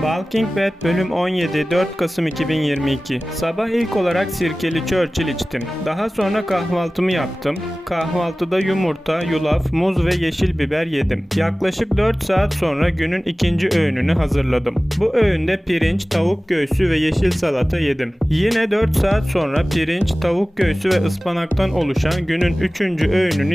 Walking Dead bölüm 17 4 Kasım 2022 Sabah ilk olarak sirkeli Churchill içtim. Daha sonra kahvaltımı yaptım. Kahvaltıda yumurta, yulaf, muz ve yeşil biber yedim. Yaklaşık 4 saat sonra günün ikinci öğününü hazırladım. Bu öğünde pirinç, tavuk göğsü ve yeşil salata yedim. Yine 4 saat sonra pirinç, tavuk göğsü ve ıspanaktan oluşan günün üçüncü öğününü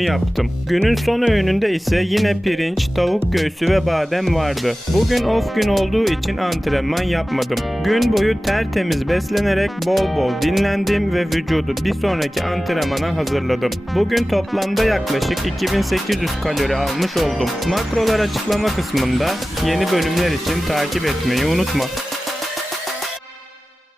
yaptım. Günün son öğününde ise yine pirinç, tavuk göğsü ve badem vardı. Bugün off gün olduğu için antrenman yapmadım. Gün boyu tertemiz beslenerek bol bol dinlendim ve vücudu bir sonraki antrenmana hazırladım. Bugün toplamda yaklaşık 2800 kalori almış oldum. Makrolar açıklama kısmında yeni bölümler için takip etmeyi unutma.